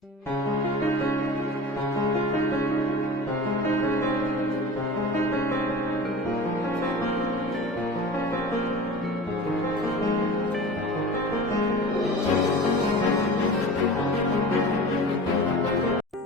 Thank you.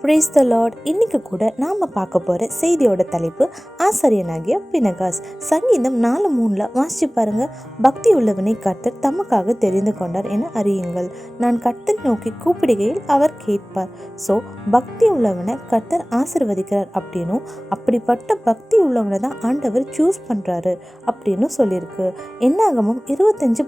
Praise the Lord இன்னைக்கு கூட நாம் பார்க்க போகிற செய்தியோட தலைப்பு ஆசிரியனாகிய பினகாஸ். சங்கீதம் நாலு மூணில் வாசிச்சு பாருங்கள் பக்தி உள்ளவனை கர்த்தர் தமக்காக தெரிந்து கொண்டார் என அறியுங்கள். நான் கர்த்தர் நோக்கி கூப்பிடுகையில் அவர் கேட்பார். ஸோ பக்தி உள்ளவனை கர்த்தர் ஆசிர்வதிக்கிறார் அப்படின்னும் அப்படிப்பட்ட பக்தி உள்ளவனை தான் ஆண்டவர் சூஸ் பண்ணுறாரு அப்படின்னு சொல்லியிருக்கு. என்னாகமும் இருபத்தஞ்சு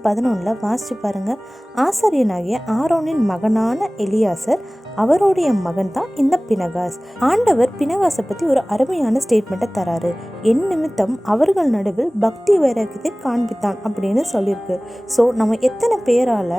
பதினொன்றில் வாசிச்சு பாருங்கள் ஆசாரியனாகிய ஆரோனின் மகனான எலியாசர் அவருடைய மகன் தான் இந்த பினகாஸ். ஆண்டவர் பினகாஸை பற்றி ஒரு அருமையான ஸ்டேட்மெண்ட்டை தராரு. என் நிமித்தம் அவர்கள் நடுவில் பக்தி வைராக்கியத்தை காண்பித்தான் அப்படின்னு சொல்லியிருக்கு. ஸோ நம்ம எத்தனை பேரால்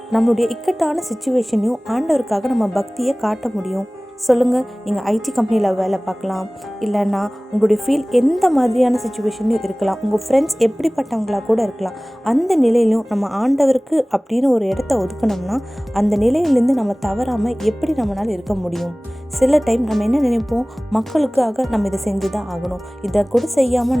நம்மளுடைய இக்கட்டான சுச்சுவேஷனையும் ஆண்டவருக்காக நம்ம பக்தியை காட்ட முடியும்? சொல்லுங்கள் நீங்கள் ஐடி கம்பெனியில் வேலை பார்க்கலாம். இல்லைன்னா உங்களுடைய ஃபீல் எந்த மாதிரியான சுச்சுவேஷன்லையும் இருக்கலாம். உங்கள் ஃப்ரெண்ட்ஸ் எப்படிப்பட்டவங்களா கூட இருக்கலாம். அந்த நிலையிலும் நம்ம ஆண்டவருக்கு அப்படின்னு ஒரு இடத்த ஒதுக்கணும்னா அந்த நிலையிலேருந்து நம்ம தவறாமல் எப்படி நம்மளால் இருக்க முடியும்? சில டைம் நம்ம என்ன நினைப்போம்? மக்களுக்காக நம்ம இதை செஞ்சு தான் ஆகணும். இதை கூட செய்யாமல்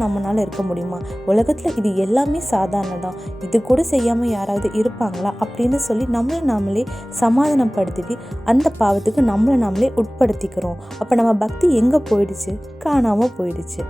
நம்மளால் இருக்க முடியுமா? உலகத்தில் இது எல்லாமே சாதாரண தான் இது கூட செய்யாமல் யாராவது இருப்பாங்களா? அப்படின்னு சொல்லி நம்மளை நாமளே சமாதானப்படுத்திட்டு அந்த பாவத்துக்கு நம்மளை நாமளே உட்படுத்திக்கிறோம். அப்போ நம்ம பக்தி எங்கே போயிடுச்சு? காணாமல் போயிடுச்சு.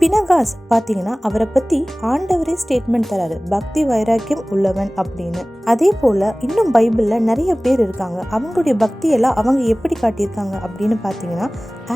பினகாஸ் பார்த்தீங்கன்னா அவரை பற்றி ஆண்டவரே ஸ்டேட்மெண்ட் தராரு. பக்தி வைராக்கியம் உள்ளவன் அப்படின்னு. அதே போல் இன்னும் பைபிளில் நிறைய பேர் இருக்காங்க. அவங்களுடைய பக்தியெல்லாம் அவங்க எப்படி காட்டியிருக்காங்க அப்படின்னு பார்த்தீங்கன்னா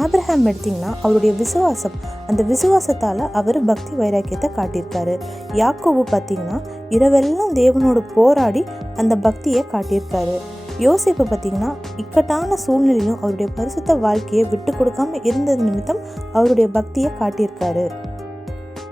ஆப்ரஹாம் எடுத்திங்கன்னா அவருடைய விசுவாசம் அந்த விசுவாசத்தால் அவர் பக்தி வைராக்கியத்தை காட்டியிருக்காரு. யாக்கோவு பார்த்தீங்கன்னா இரவெல்லாம் தேவனோடு போராடி அந்த பக்தியை காட்டியிருக்காரு. யோசிப்பு பார்த்திங்கன்னா இக்கட்டான சூழ்நிலையிலும் அவருடைய பரிசுத்த வாழ்க்கையை விட்டு கொடுக்காம இருந்தது நிமித்தம் அவருடைய பக்தியை காட்டியிருக்காரு.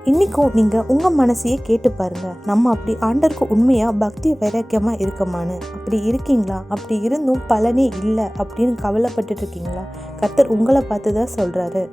இன்றைக்கும் நீங்கள் உங்கள் மனசையே கேட்டு பாருங்கள் நம்ம அப்படி ஆண்டருக்கு உண்மையாக பக்தி வைராக்கியமாக இருக்கமான்னு. அப்படி இருக்கீங்களா? அப்படி இருந்தும் பலனே இல்லை அப்படின்னு கவலைப்பட்டுட்டு இருக்கீங்களா? கர்த்தர் உங்களை பார்த்து தான் சொல்கிறாரு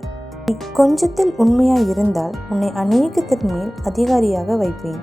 நீ கொஞ்சத்தில் உண்மையாக இருந்தால் உன்னை அநேகத்தின் மேல் அதிகாரியாக வைப்பேன்.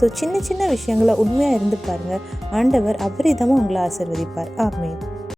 ஸோ சின்ன சின்ன விஷயங்களை உண்மையாக இருந்து பாருங்கள் ஆண்டவர் அபரிதமாக உங்களை ஆசிர்வதிப்பார். ஆமே